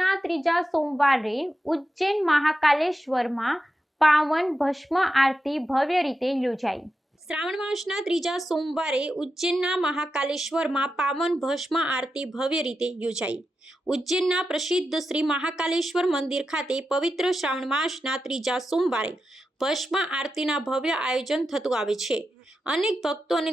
માસના ત્રીજા સોમવારે ઉજ્જૈન મહાકાલેશ્વરમાં પાવન ભસ્મ આરતી ભવ્ય રીતે યોજાઈ. શ્રાવણ માસના ત્રીજા સોમવારે ઉજ્જૈનના મહાકાલેશ્વરમાં પાવન ભસ્મ આરતી ભવ્ય રીતે યોજાઈ. ઉજ્જૈનના પ્રસિદ્ધ શ્રી મહાકાલેશ્વર મંદિર ખાતે પવિત્ર શ્રાવણ માસના ત્રીજા સોમવારે ભસ્મ આરતીના ભવ્ય આયોજન થતું આવે છે. અનેક ભક્તો અને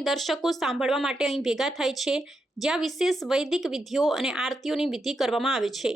દર્શકો સાંભળવા માટે અહીં ભેગા થાય છે, જ્યાં વિશેષ વૈદિક વિધિઓ અને આરતીઓની વિધિ કરવામાં આવે છે.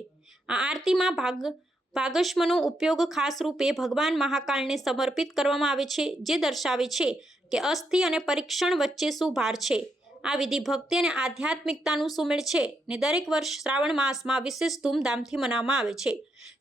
આ આરતીમાં ભાગ ભાગસ્મનો ઉપયોગ ખાસ રૂપે ભગવાન મહાકાળને સમર્પિત કરવામાં આવે છે, જે દર્શાવે છે કે અસ્થિ અને પરીક્ષણ વચ્ચે શું ભાર છે. આ વિધિ ભક્તિ અને આધ્યાત્મિકતાનું સુમેળ છે ને દરેક વર્ષ શ્રાવણ માસમાં વિશેષ ધૂમધામથી મનાવવામાં આવે છે.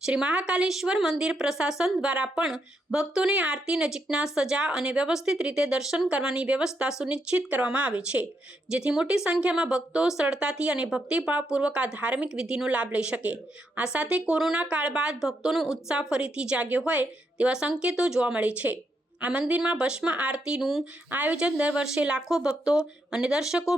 શ્રી મહાકાલેશ્વર મંદિર પ્રશાસન દ્વારા પણ ભક્તોને આરતી નજીકના સજા અને વ્યવસ્થિત રીતે દર્શન કરવાની વ્યવસ્થા સુનિશ્ચિત કરવામાં આવે છે, જેથી મોટી સંખ્યામાં ભક્તો સરળતાથી અને ભક્તિભાવપૂર્વક આ ધાર્મિક વિધિનો લાભ લઈ શકે. આ સાથે કોરોના કાળ બાદ ભક્તોનો ઉત્સાહ ફરીથી જાગ્યો હોય તેવા સંકેતો જોવા મળે છે. આ મંદિરમાં ભસ્મ આરતીનું આયોજન દર વર્ષે લાખો ભક્તો અને દર્શકો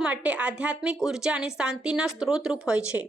માટે આધ્યાત્મિક ઊર્જા અને શાંતિના સ્ત્રોતરૂપ હોય છે.